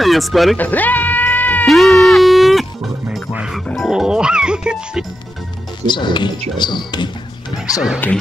hilarious, buddy. Will it make life better? It's okay. It's okay. It's okay.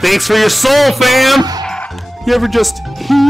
Thanks for your soul, fam. You ever just?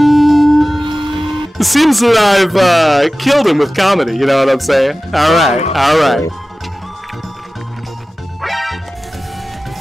It seems that I've uh, killed him with comedy. You know what I'm saying? All right, all right.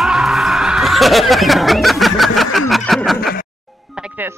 Like this.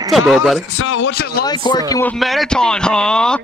What's up, little buddy? So, what's it like working with Mettaton, huh?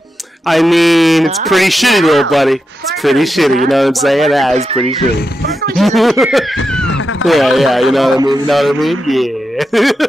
I mean, it's pretty shitty, little buddy. It's pretty shitty. You know what I'm saying? That is pretty shitty. yeah, yeah. You know what I mean? You know what I mean? Yeah.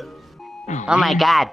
Oh my god.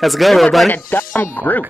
How's it going, little buddy? Like a dumb group.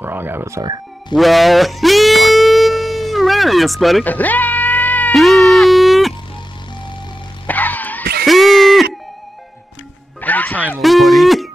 Wrong avatar. Well, hilarious, buddy. Ah! Anytime, little buddy.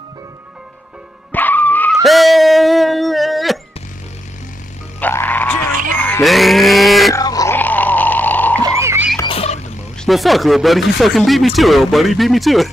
Well, fuck, little buddy. He fucking beat me to it, little buddy. He beat me to it.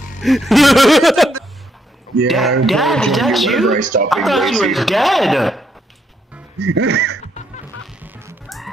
Yeah, Dad, Dad, is that you? I, I thought you were dead.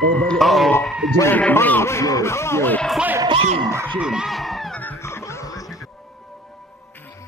Oh, by the Oh, way, wait, dude, hold on, yo, wait, yo, wait, yo, wait, wait,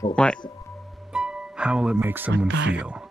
Oh, What? How will it make someone feel?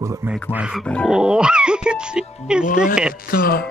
Will it make life better? What is What this? the?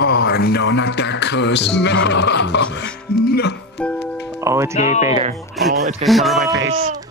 Oh no, not that curse. No. no. Oh, it's getting bigger. Oh, it's gonna cover my face.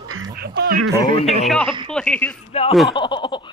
Oh no. God, please, no.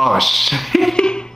Oh shit.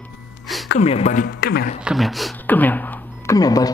Come here, buddy. Come here. Come here. Come here. Come here, buddy.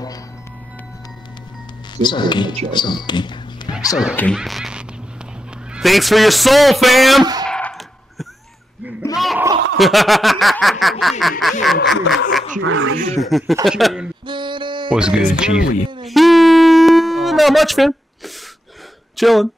It's okay. It's okay. It's okay. Thanks for your soul, fam. No! What's good, Chief. Not much, fam. Chilling.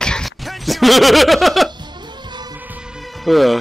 Uh,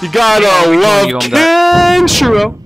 you gotta love you on Kenshiro.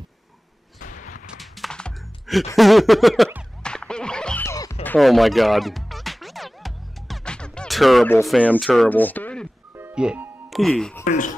oh my god. Terrible, fam. Terrible. Yeah. Yeah.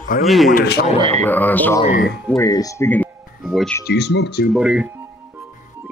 Oh, wait, oh, wait, wait, speaking of which, do you smoke too, buddy?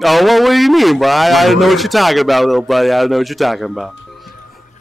Oh, well, what do you mean, bro? I, I don't know what you're talking about, little buddy. I don't know what you're talking about.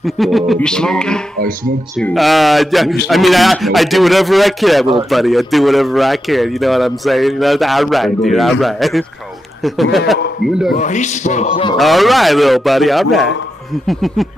you smoking? I smoke too. Uh, yeah, We I mean, I. I do whatever I can, little buddy. I do whatever I can. You know what I'm saying? You know, all right, dude. All right. you and Doug well, he smokes. all right, little buddy. All right.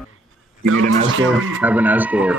You need an escort? Have an escort.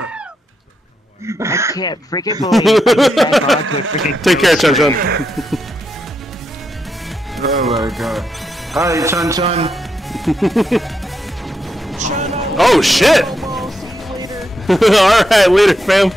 I can't freaking believe this back onto a freaking Take care, Chun Chun. Oh my god. Hi, Chun Chun. Oh shit! all right, later, fam.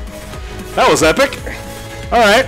That was epic. All right.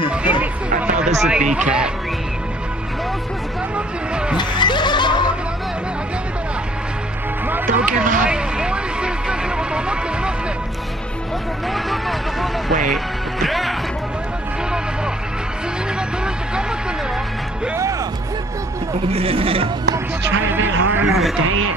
Oh, this is B cat. Don't give up. Wait. Just try a bit harder, dang it.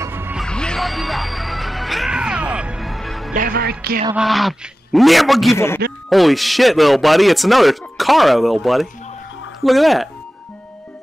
Never give up. Never give up. Holy shit, little buddy! It's another Chara, little buddy. Look at that.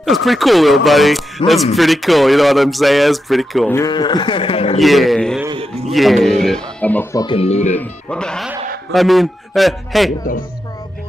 That's pretty cool, little buddy. That's hmm. pretty cool. You know what I'm saying? That's pretty cool. Yeah. Yeah. I'm Yeah. looted. I'm a fucking looted. I mean, uh, hey,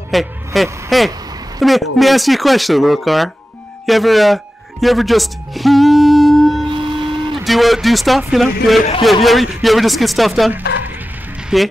hey, hey, hey. Let me let me ask you a question, little car. You ever uh, you ever just do uh, do stuff? You know? You, you, you ever you ever just get stuff done? Yeah.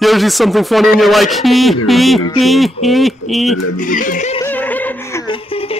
You ever do something funny and you're like hee hee hee hee hee.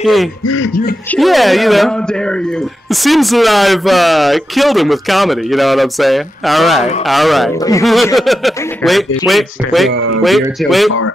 Hee. You Yeah, you know. How dare you? It seems that I've uh, killed him with comedy. You know what I'm saying? All right, all right. wait, wait, wait, Uh, wait, wait.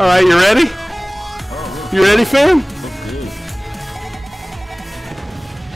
Alright, you ready? You ready, fam?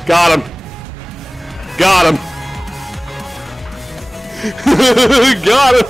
Got him. Got him. Got him.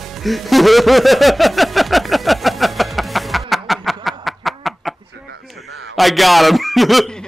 I got him.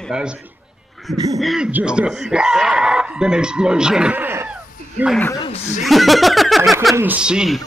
That's just a, then explosion. I couldn't see.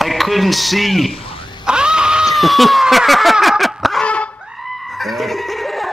I couldn't see.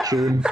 Shun.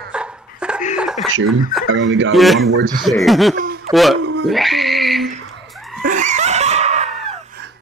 Shun. I only got Yeah. one word to say. what?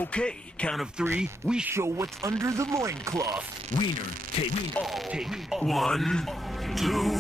Okay, count of three, we show what's under the loincloth. Wiener, take me all. Take me all. One, two,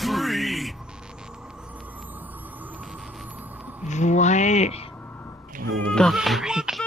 three. What? The freak?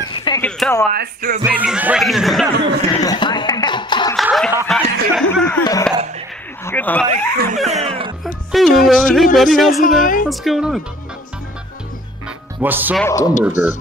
It's the last two baby's brain Goodbye, Hey, uh, hey, buddy, how's it? Uh, what's going on? What's up? Hamburger.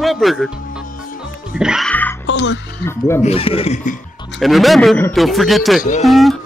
What burger? Hamburger. And remember, don't forget to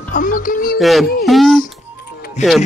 I'm looking and and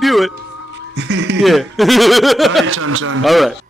do it. Yeah. Hi, Chun Chun. All right.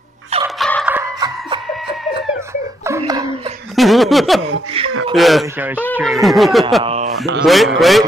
yeah. Wish I was straight now. Wait, wait.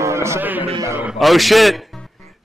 Oh shit.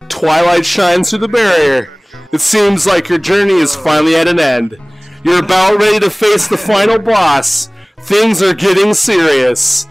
Twilight shines through the barrier. It seems like your journey is finally at an end. You're about ready to face the final boss. Things are getting serious.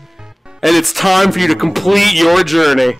And it's time for you to complete your journey.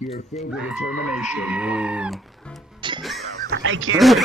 You're filled with determination. I can't.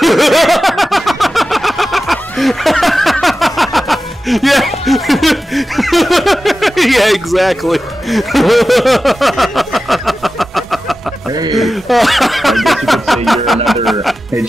Yeah. yeah, exactly. Hey, I guess you could say you're another. Hey, I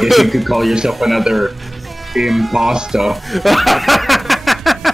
guess you could call yourself another imposter.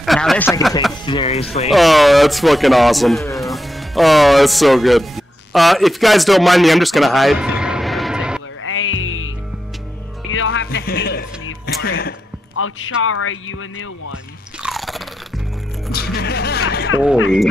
Now this I can take seriously. Oh, that's fucking awesome. Oh, that's so good. Uh, if you guys don't mind me, I'm just gonna hide. Hey, you don't have to hate me for it. I'll chara you a new one. Boy.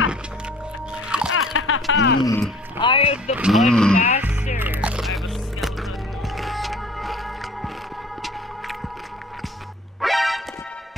I am the blood master. I have a skeleton.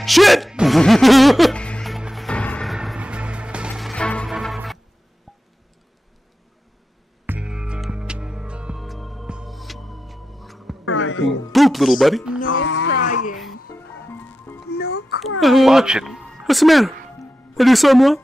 Shit! little buddy. No crying. No crying. Watch it. What's the matter? Did I do something wrong?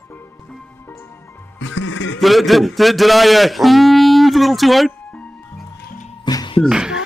did, I, did, did, did I uh, heave a little too hard?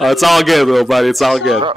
Uh, it's all good, little buddy. It's all good.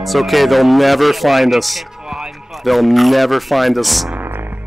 it's okay. They'll never find us. That's why I'm fucking. They'll never find us.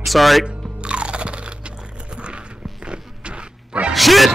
Sorry. Shit!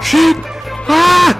Shit! Ah!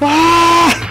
Ah!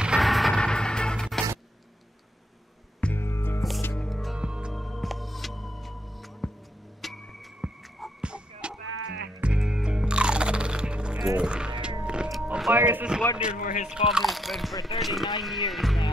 Virus is wondering where his father's been for 39 years now.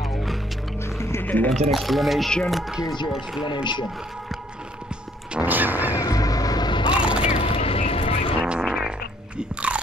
You want an explanation? Here's your explanation.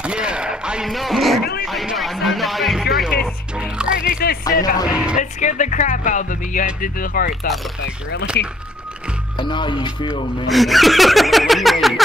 Yeah, I know. I know. I know how you feel. Really, this shit that scared the crap out of me. You had to do the heart sound effect, really? I know how you feel, man. Wait, wait, wait.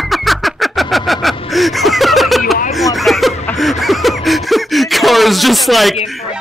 you, I want that. Chara's just like,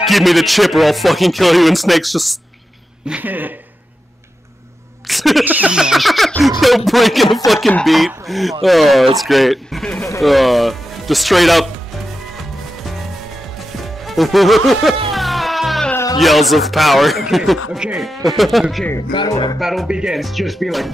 give me the chip or I'll fucking kill you, and Snake's just. They're breaking the fucking beat. Oh, that's great. Uh, just straight up. Yells of power. Okay, okay. okay. Battle, battle begins. Just be like.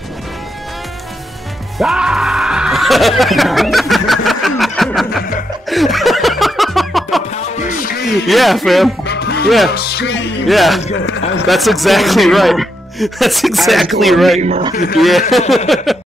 Ah! yeah, fam. Yeah. Yeah. That's exactly right. That's exactly right. Yeah.